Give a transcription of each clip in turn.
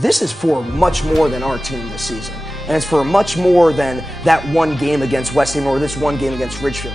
this is for much more than our team this season. And it's for much more than that one game against West Ham or this one game against Ridgefield.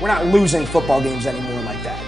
We're not losing football games anymore like that.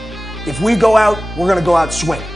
If we go out, we're going to go out swinging.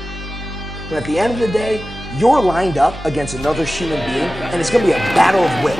But at the end of the day, you're lined up against another human being, and it's going to be a battle of wills.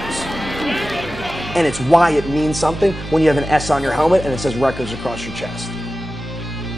And it's why it means something when you have an S on your helmet and it says Wreckers across your chest.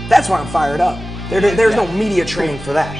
That's why I'm fired up. There, there's no media training for that.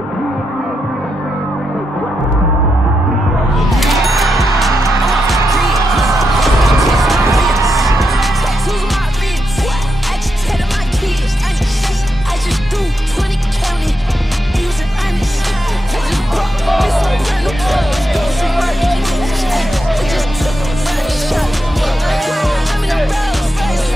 Tattoos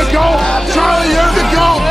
The goat! Charlie, you're the me!